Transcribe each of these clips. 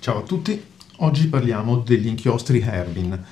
Ciao a tutti, oggi parliamo degli inchiostri Herbin.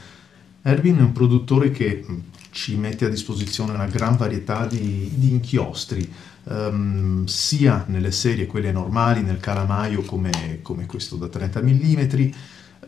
Herbin è un produttore che mm, ci mette a disposizione una gran varietà di, di inchiostri, um, sia nelle serie quelle normali, nel calamaio come, come questo da 30 mm,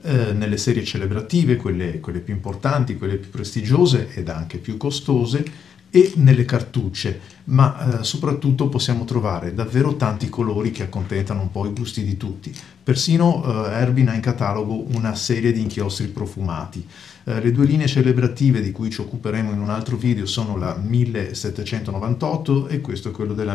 eh, nelle serie celebrative, quelle, quelle più importanti, quelle più prestigiose ed anche più costose, e nelle cartucce, ma eh, soprattutto possiamo trovare davvero tanti colori che accontentano un po' i gusti di tutti. Persino eh, Erbin ha in catalogo una serie di inchiostri profumati. Eh, le due linee celebrative di cui ci occuperemo in un altro video sono la 1798 e questo è quello della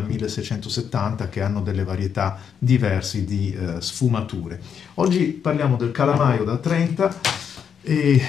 1670 che hanno delle varietà diverse di eh, sfumature. Oggi parliamo del calamaio da 30 e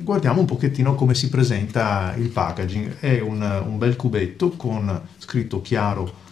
guardiamo un pochettino come si presenta il packaging. È un, un bel cubetto con scritto chiaro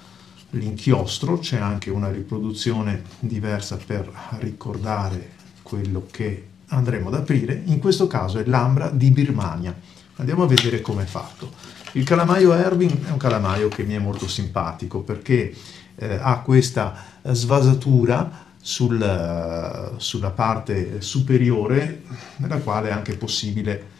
l'inchiostro, c'è anche una riproduzione diversa per ricordare quello che andremo ad aprire. In questo caso è l'ambra di Birmania. Andiamo a vedere come è fatto. Il calamaio Erwin è un calamaio che mi è molto simpatico perché eh, ha questa svasatura sul, sulla parte superiore nella quale è anche possibile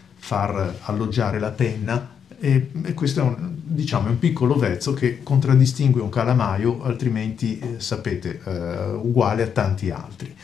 far alloggiare la penna e, e questo è un, diciamo, un, piccolo vezzo che contraddistingue un calamaio altrimenti eh, sapete eh, uguale a tanti altri.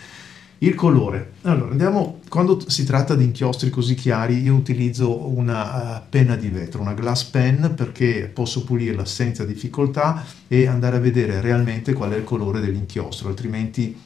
Il colore. Allora, andiamo, quando si tratta di inchiostri così chiari, io utilizzo una uh, penna di vetro, una glass pen, perché posso pulirla senza difficoltà e andare a vedere realmente qual è il colore dell'inchiostro, altrimenti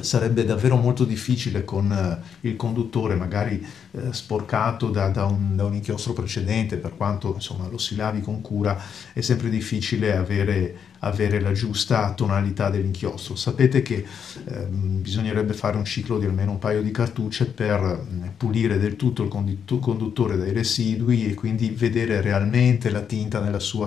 sarebbe davvero molto difficile con eh, il conduttore magari eh, sporcato da, da, un, da, un, inchiostro precedente, per quanto insomma, lo si lavi con cura, è sempre difficile avere, avere la giusta tonalità dell'inchiostro. Sapete che eh, bisognerebbe fare un ciclo di almeno un paio di cartucce per eh, pulire del tutto il conduttore dai residui e quindi vedere realmente la tinta nella sua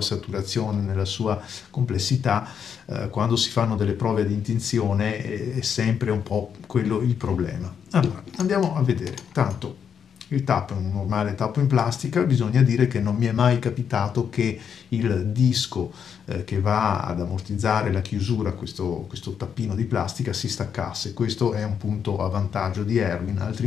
saturazione, nella sua complessità. Eh, quando si fanno delle prove di intinzione è, è sempre un po' quello il problema. Allora, andiamo a vedere. Tanto il tappo è un normale tappo in plastica, bisogna dire che non mi è mai capitato che il disco eh, che va ad ammortizzare la chiusura, questo, questo, tappino di plastica, si staccasse. Questo è un punto a vantaggio di Erwin, altri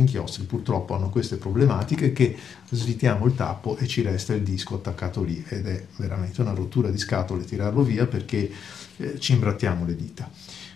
inchiostri purtroppo hanno queste problematiche che svitiamo il tappo e ci resta il disco attaccato lì ed è veramente una rottura di scatole tirarlo via perché eh, ci imbrattiamo le dita.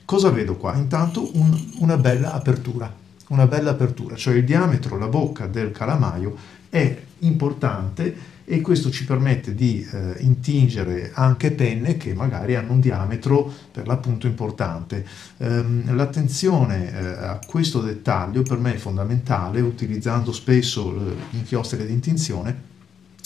Cosa vedo qua? Intanto un, una bella apertura una bella apertura, cioè il diametro, la bocca del calamaio è importante e questo ci permette di eh, intingere anche penne che magari hanno un diametro per l'appunto importante. Ehm, l'attenzione eh, a questo dettaglio per me è fondamentale, utilizzando spesso eh, inchiostri di intinzione,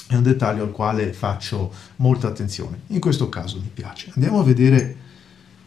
è un dettaglio al quale faccio molta attenzione. In questo caso mi piace. Andiamo a vedere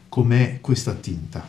com'è questa tinta.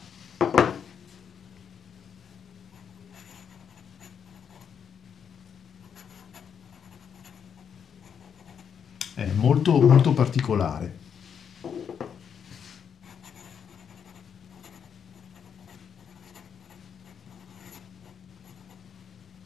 Molto, molto particolare.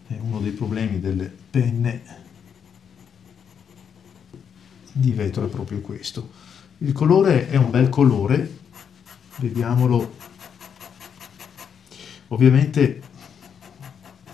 È uno dei problemi delle penne di vetro è proprio questo. Il colore è un bel colore, vediamolo. Ovviamente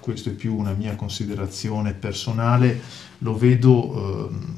questo è più una mia considerazione personale, lo vedo eh,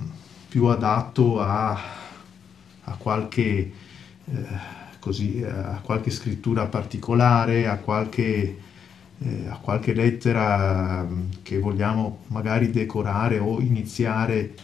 più adatto a, a, qualche, eh, così, a qualche scrittura particolare, a qualche, eh, a qualche lettera mm, che vogliamo magari decorare o iniziare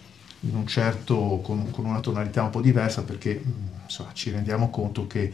in un certo, con, con una tonalità un po' diversa perché mm, insomma, ci rendiamo conto che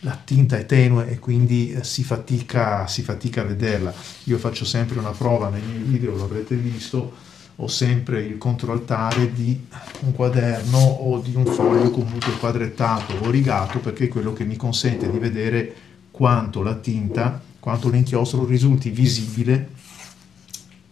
la tinta è tenue e quindi eh, si fatica, si fatica a vederla. Io faccio sempre una prova nei miei video, lo avrete visto, ho sempre il controaltare di un quaderno o di un foglio comunque quadrettato o rigato perché è quello che mi consente di vedere quanto la tinta, quanto l'inchiostro risulti visibile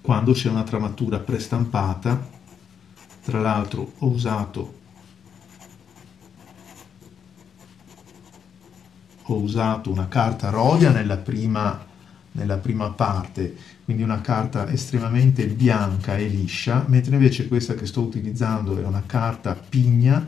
quando c'è una tramatura prestampata. Tra l'altro ho usato ho usato una carta rodia nella prima nella prima parte, quindi una carta estremamente bianca e liscia, mentre invece questa che sto utilizzando è una carta pigna,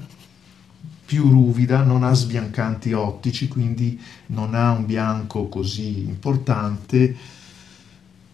più ruvida, non ha sbiancanti ottici, quindi non ha un bianco così importante,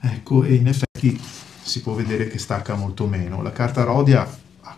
ecco, e in effetti si può vedere che stacca molto meno. La carta Rodia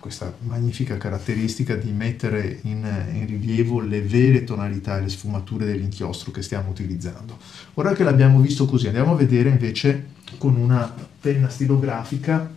questa magnifica caratteristica di mettere in, in rilievo le vere tonalità e le sfumature dell'inchiostro che stiamo utilizzando. Ora che l'abbiamo visto così, andiamo a vedere invece con una penna stilografica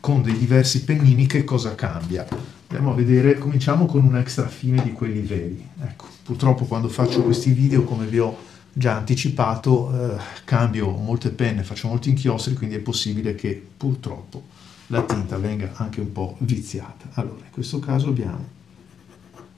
con dei diversi pennini che cosa cambia. Andiamo a vedere, cominciamo con un extra fine di quelli veri. Ecco, purtroppo quando faccio questi video, come vi ho già anticipato, eh, cambio molte penne, faccio molti inchiostri, quindi è possibile che purtroppo la tinta venga anche un po' viziata. Allora, in questo caso abbiamo,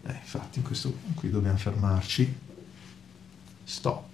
eh, infatti in questo, qui dobbiamo fermarci, stop.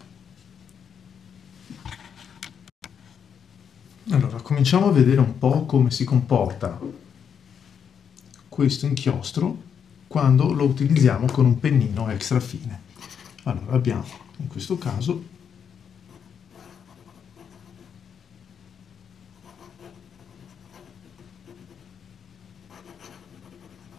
Allora, cominciamo a vedere un po' come si comporta questo inchiostro quando lo utilizziamo con un pennino extra fine. Allora, abbiamo in questo caso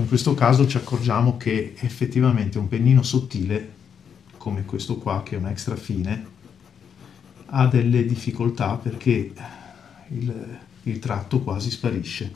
in questo caso ci accorgiamo che effettivamente un pennino sottile, come questo qua che è un extra fine, ha delle difficoltà perché il, il tratto quasi sparisce.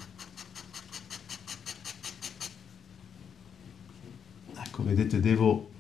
Ecco, vedete, devo,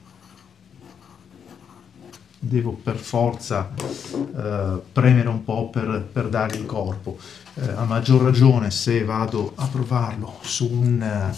devo per forza eh, premere un po' per, per dargli corpo. Eh, a maggior ragione se vado a provarlo su un,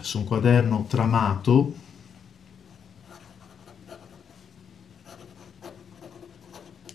su un quaderno tramato,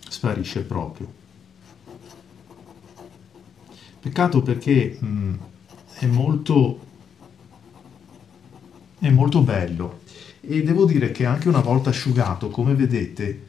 sparisce proprio. Peccato perché mh, è, molto, è molto bello e devo dire che anche una volta asciugato, come vedete,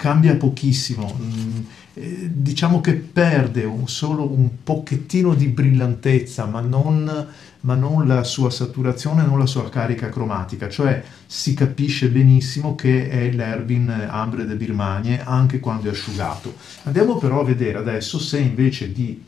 cambia pochissimo. Mm, eh, diciamo che perde un, solo un pochettino di brillantezza, ma non ma non la sua saturazione, non la sua carica cromatica, cioè si capisce benissimo che è l'Erbin Ambre de Birmanie anche quando è asciugato. Andiamo però a vedere adesso se invece di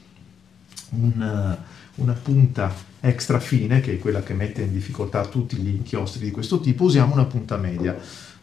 un, una punta extra fine, che è quella che mette in difficoltà tutti gli inchiostri di questo tipo, usiamo una punta media,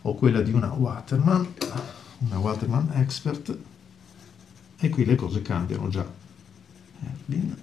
o quella di una Waterman, una Waterman Expert, e qui le cose cambiano già. Erbin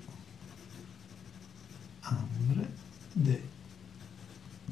Ambre de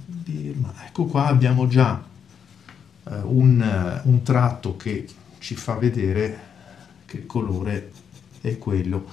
Birma. Ecco qua abbiamo già eh, un, un tratto che ci fa vedere che colore è quello.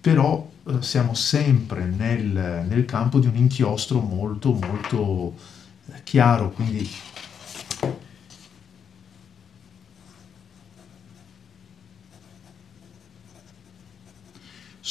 Però eh, siamo sempre nel, nel, campo di un inchiostro molto molto eh, chiaro, quindi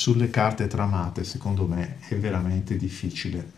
sulle carte tramate, secondo me, è veramente difficile.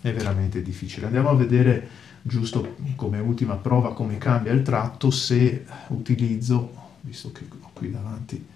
È veramente difficile. Andiamo a vedere, giusto come ultima prova, come cambia il tratto se utilizzo, visto che ho qui davanti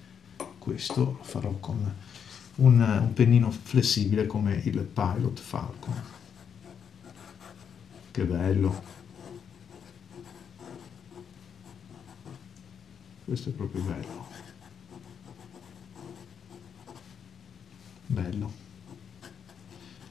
questo, lo farò con un, un pennino flessibile come il Pilot Falcon. Che bello! Questo è proprio bello. Bello.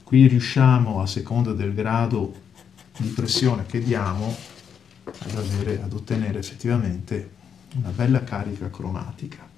Qui riusciamo a seconda del grado di pressione che diamo ad, avere, ad ottenere effettivamente una bella carica cromatica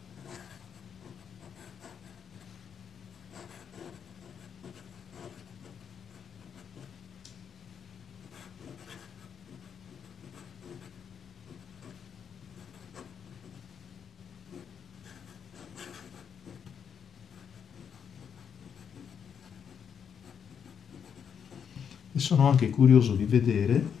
e sono anche curioso di vedere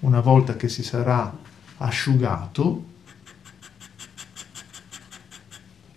una volta che si sarà asciugato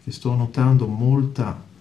che sto notando molta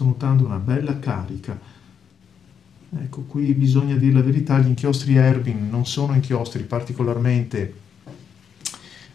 sto notando una bella carica. Ecco qui bisogna dire la verità gli inchiostri Erbin non sono inchiostri particolarmente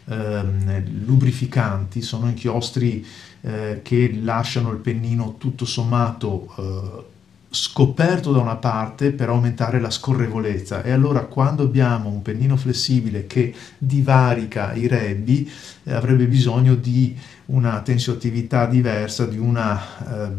ehm, lubrificanti sono inchiostri eh, che lasciano il pennino tutto sommato eh, scoperto da una parte per aumentare la scorrevolezza. E allora quando abbiamo un pennino flessibile che divarica i rebbi eh, avrebbe bisogno di una tensioattività diversa, di una eh,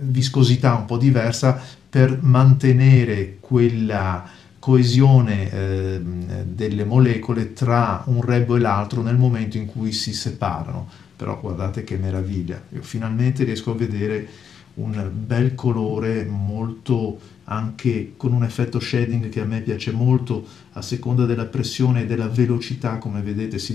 viscosità un po' diversa per mantenere quella coesione eh, delle molecole tra un rebbo e l'altro nel momento in cui si separano. Però guardate che meraviglia, io finalmente riesco a vedere un bel colore molto anche con un effetto shading che a me piace molto a seconda della pressione e della velocità come vedete si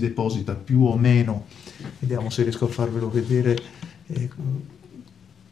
deposita più o meno vediamo se riesco a farvelo vedere eh,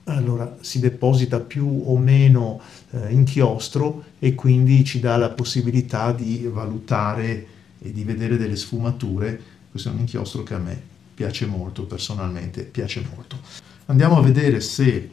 allora si deposita più o meno eh, inchiostro e quindi ci dà la possibilità di valutare e di vedere delle sfumature questo è un inchiostro che a me piace molto personalmente piace molto andiamo a vedere se eh,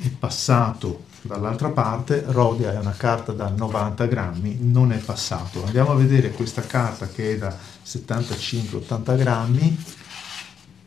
è passato dall'altra parte, Rodia è una carta da 90 grammi, non è passato. Andiamo a vedere questa carta che è da 75-80 grammi,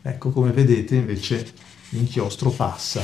ecco come vedete invece l'inchiostro passa,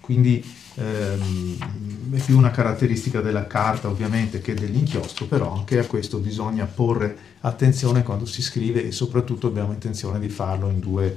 quindi ehm, è più una caratteristica della carta ovviamente che dell'inchiostro, però anche a questo bisogna porre attenzione quando si scrive e soprattutto abbiamo intenzione di farlo due,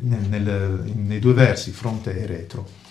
nel, nel, nei due versi, fronte e retro.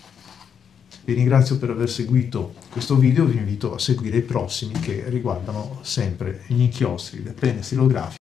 Vi ringrazio per aver seguito questo video, vi invito a seguire i prossimi che riguardano sempre gli inchiostri, le penne stilografiche